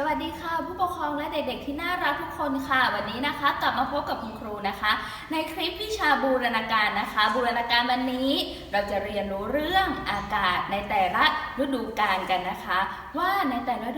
สวัสดีค่ะ ผู้ปกครองและเด็กๆที่น่ารักทุกคนค่ะ วันนี้นะคะกลับมาพบกับคุณครูนะคะ ในคลิปวิชาบูรณาการนะคะ บูรณาการวันนี้ เราจะเรียนรู้เรื่องอากาศในแต่ละฤดูกาลกันนะคะ ว่าในแต่ละ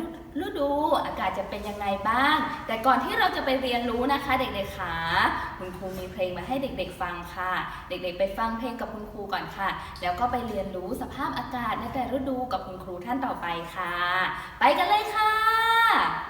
ฤดูอากาศจะเป็นยังไงบ้าง แต่ก่อนที่เราจะไปเรียนรู้นะคะ เด็กๆค่ะคุณครูมีเพลงมาให้เด็กๆฟังค่ะ เด็กๆ ไปฟังเพลงกับคุณครูก่อนค่ะ แล้วก็ไปเรียนรู้สภาพอากาศในแต่ฤดูกับคุณครูท่านต่อไปค่ะ ไปกันเลยค่ะ lá!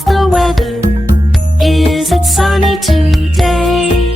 How's the weather? Is it sunny today?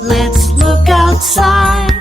Let's look outside.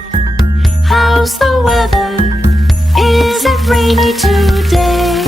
How's the weather? Is it rainy today?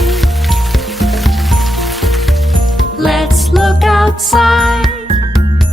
Let's look outside.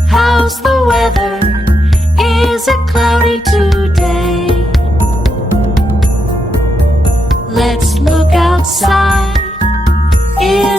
How's the weather? Is it cloudy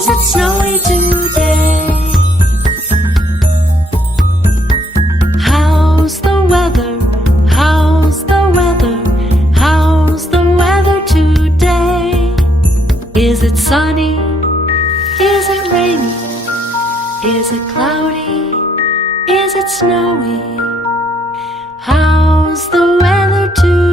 Is it snowy today? How's the weather? How's the weather? How's the weather today? Is it sunny? Is it rainy? Is it cloudy? Is it snowy? How's the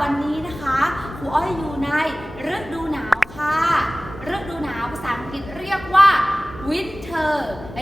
วันนี้นะคะครูอ้อยอยู่ในฤดูหนาวค่ะฤดูหนาวภาษาอังกฤษเรียกว่า winter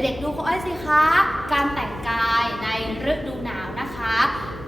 เด็กดูครูอ้อยสิคะการแต่งกายในฤดูหนาวนะคะ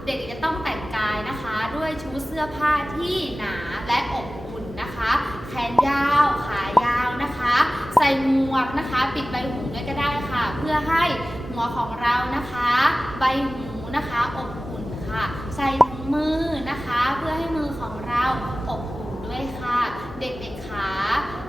เด็กจะต้องแต่งกายนะคะ ด้วยชุดเสื้อผ้าที่หนาและอบอุ่นนะคะ แขนยาวขายาวนะคะ ใส่หมวกนะคะ ปิดใบหูด้วยก็ได้ค่ะ เพื่อให้หัวของเรานะคะ ใบหูนะคะอบอุ่นค่ะ ใส่ มือนะคะ เพื่อให้มือของเราอบอุ่นด้วยค่ะ เด็กๆขา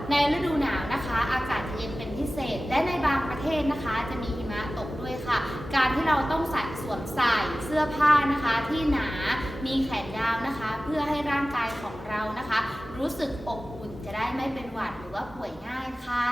ในฤดูหนาวนะคะ อากาศจะเย็นเป็นพิเศษ และในบางประเทศนะคะ จะมีหิมะตกด้วยค่ะ การที่เราต้องใส่สวมใส่เสื้อผ้านะคะ ที่หนามีแขนยาวนะคะ เพื่อให้ร่างกายของเรานะคะ รู้สึกอบอุ่นจะได้ไม่เป็นหวัดหรือว่าป่วยง่ายค่ะ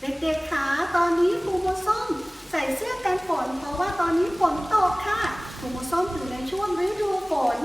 เด็กๆคะตอนนี้ครูโมส้ม ใส่เสื้อกันฝน เพราะว่าตอนนี้ฝนตกค่ะครูโมส้มอยู่ในช่วงฤดูฝน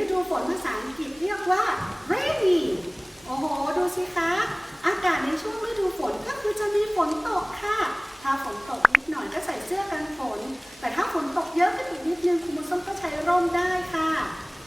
ฤดูฝนภาษาอังกฤษเรียกว่า rainy โอ้โห ดูสิคะ อากาศในช่วงฤดูฝนก็คือจะมีฝนตกค่ะ ถ้าฝนตกนิดหน่อยก็ใส่เสื้อกันฝน แต่ถ้าฝนตกเยอะขึ้นอีกนิดนึงครูโมส้มก็ใช้ร่มได้ค่ะ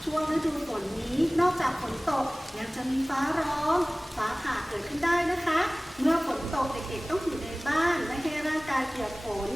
ช่วงฤดูฝนนี้นอกจากฝนตกยังจะมีฟ้าร้อง ฟ้าผ่าเกิดขึ้นได้นะคะ เมื่อฝนตกเด็กๆต้องอยู่ในบ้านไม่ให้ร่างกายเปียกฝน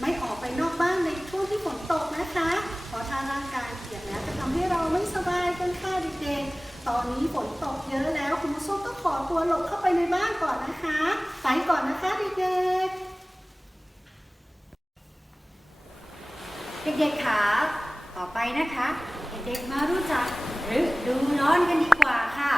ไม่ออกไปนอกบ้านในช่วงที่ฝนตกนะคะเพราะถ้าร่างกายเปียกแล้วจะทำให้เราไม่สบายกันค่ะเด็กๆ ตอนนี้ฝนตกเยอะแล้วคุณผู้ชมต้องขอตัวหลบเข้าไปในบ้านก่อนนะคะ ไปก่อนนะคะเด็กๆเด็กๆขาต่อไปนะคะ เด็กๆมารู้จักฤดูร้อนกันดีกว่าค่ะ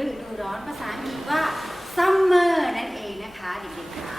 ฤดูร้อนภาษาอังกฤษว่า summer นั่นเองนะคะเด็กๆขา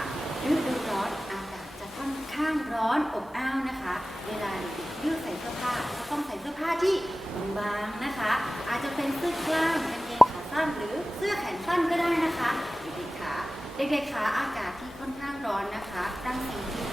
ฤดูร้อนอากาศจะค่อนข้างร้อนอบอ้าวนะคะ เวลาเด็กๆเลือกใส่เสื้อผ้าก็ต้องใส่เสื้อผ้าที่บางๆนะคะ อาจจะเป็นเสื้อกล้ามกางเกงขาสั้นหรือเสื้อแขนสั้นก็ได้นะคะเด็กๆขาเด็กๆขาอากาศที่ค่อนข้างร้อนนะคะรังสีที่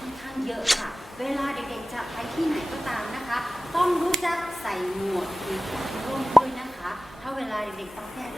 ค่อนข้างเยอะค่ะ เวลาเด็กๆจะไปที่ไหนก็ตามนะคะ ต้องรู้จักใส่หมวกหรือร่มด้วยนะคะ ถ้าเวลาเด็กๆตากแดดแล้วก็ต้อง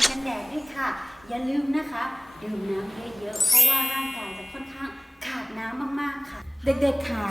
มกันแดดด้วยค่ะ อย่าลืมนะคะ ดื่มน้ำเยอะๆเพราะว่าร่างกายจะค่อนข้างขาขาดน้ำมากๆค่ะ เด็กๆขา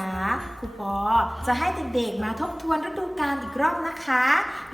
ครูปอจะให้เด็กๆมาทบทวนฤดูกาลอีกรอบนะคะ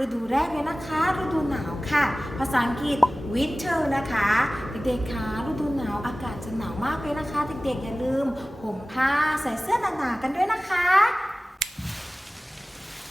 ฤดูแรกเลยนะคะ ฤดูหนาวค่ะ ภาษาอังกฤษ winter นะคะ เด็กๆขาฤดูหนาวอากาศจะหนาวมากเลยนะคะ เด็กๆอย่าลืมห่มผ้าใส่เสื้อหนาๆกันด้วยนะคะ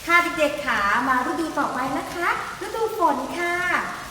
ค่ะเด็กๆขามาฤดูต่อไปนะคะ ฤดูฝนค่ะ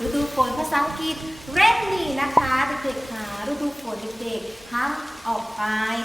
ฤดูฝนภาษาอังกฤษ rainy นะคะเด็กๆขาฤดูฝนเด็กๆห้ามออกไป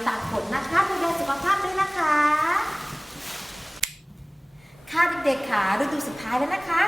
ตากฝนนะคะดูแลสุขภาพด้วยนะคะค่ะเด็กๆค่ะฤดูสุดท้ายแล้วนะคะ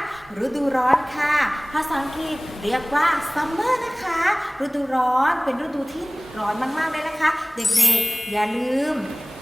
ฤดูร้อนค่ะ ภาษาอังกฤษเรียกว่า summer นะคะ ฤดูร้อนเป็นฤดูที่ร้อนมากๆเลยนะคะ เด็กๆ อย่าลืม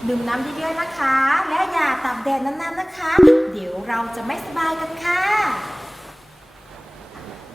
ดื่มน้ำเยอะๆนะคะ และอย่าตากแดดนานๆนะคะ เดี๋ยวเราจะไม่สบายกันค่ะ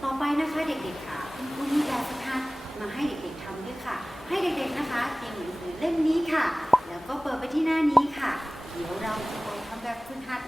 ต่อไปนะคะเด็กๆค่ะคุณครูมีแบบฝึกหัดมาให้เด็กๆทำด้วยค่ะ ให้เด็กๆนะคะเตรียมหนังสือเล่มนี้ค่ะ แล้วก็เปิดไปที่หน้านี้ค่ะ เดี๋ยวเราจะไปทำแบบฝึกหัด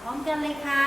พร้อมๆกันเลยค่ะ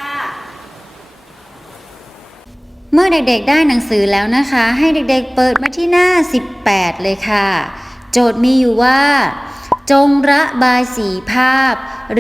เมื่อเด็กๆได้หนังสือแล้วนะคะ ให้เด็กๆเปิดมาที่หน้า 18 เลยค่ะ โจทย์มีอยู่ว่า จงระบายสีภาพ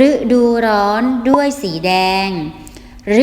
ฤดูร้อนด้วยสีแดง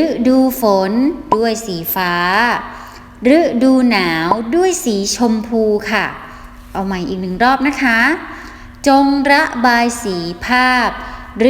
ฤดูฝนด้วยสีฟ้า ฤดูหนาวด้วยสีชมพูค่ะ เอาใหม่อีกหนึ่งรอบนะคะ จงระบายสีภาพ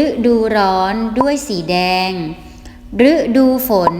ฤดูร้อนด้วยสีแดง ฤดูฝน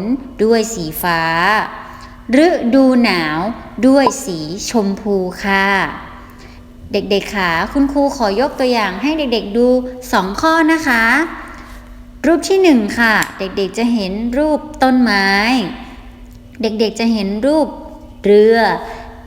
ด้วยสีฟ้า ฤดูหนาวด้วยสีชมพูค่ะ เด็กๆค่ะคุณครูขอยกตัวอย่างให้เด็กๆดู 2 ข้อนะคะ รูปที่ 1 ค่ะ เด็กๆจะเห็นรูปต้นไม้ เด็กๆจะเห็นรูปเรือ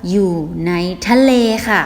อยู่ในทะเลค่ะ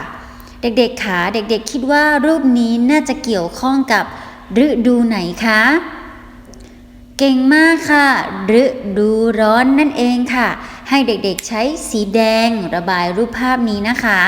เด็กๆค่ะเด็กๆคิดว่ารูปนี้น่าจะเกี่ยวข้องกับฤดูไหนคะเก่งมากค่ะ ฤดูร้อนนั่นเองค่ะ ให้เด็กๆใช้สีแดงระบายรูปภาพนี้นะคะ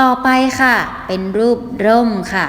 ต่อไปค่ะ เป็นรูปร่มค่ะ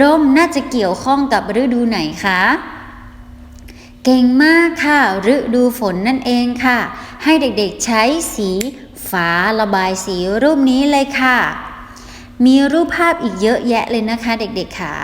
ร่มน่าจะเกี่ยวข้องกับฤดูไหนคะเก่งมากค่ะ ฤดูฝนนั่นเองค่ะ ให้เด็กๆใช้สีฟ้าระบายสีรูปนี้เลยค่ะ มีรูปภาพอีกเยอะแยะเลยนะคะ เด็กๆค่ะ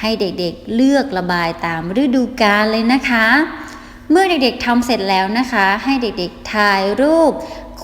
ให้เด็กๆเลือกระบายตามฤดูกาลเลยนะคะ เมื่อเด็กๆทำเสร็จแล้วนะคะ ให้เด็กๆถ่ายรูป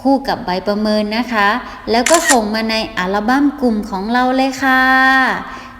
คู่กับใบประเมินนะคะ แล้วก็ส่งมาในอัลบั้มกลุ่มของเราเลยค่ะ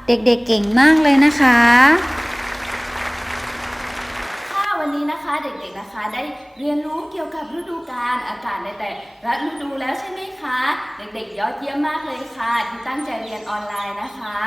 เด็กๆเก่งมากเลยนะคะันนี้นะคะเด็กๆนะคะได้เรียนรู้เกี่ยวกับฤดูกาลอากาศในแต่ละฤดูแล้วใช่ไหมคะ เด็กๆยอดเยี่ยมมากเลยค่ะ ที่ตั้งใจเรียนออนไลน์นะคะ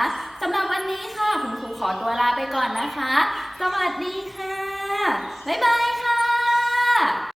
สำหรับวันนี้ค่ะคุณครูขอตัวลาไปก่อนนะคะ สวัสดีค่ะ บ๊ายบาย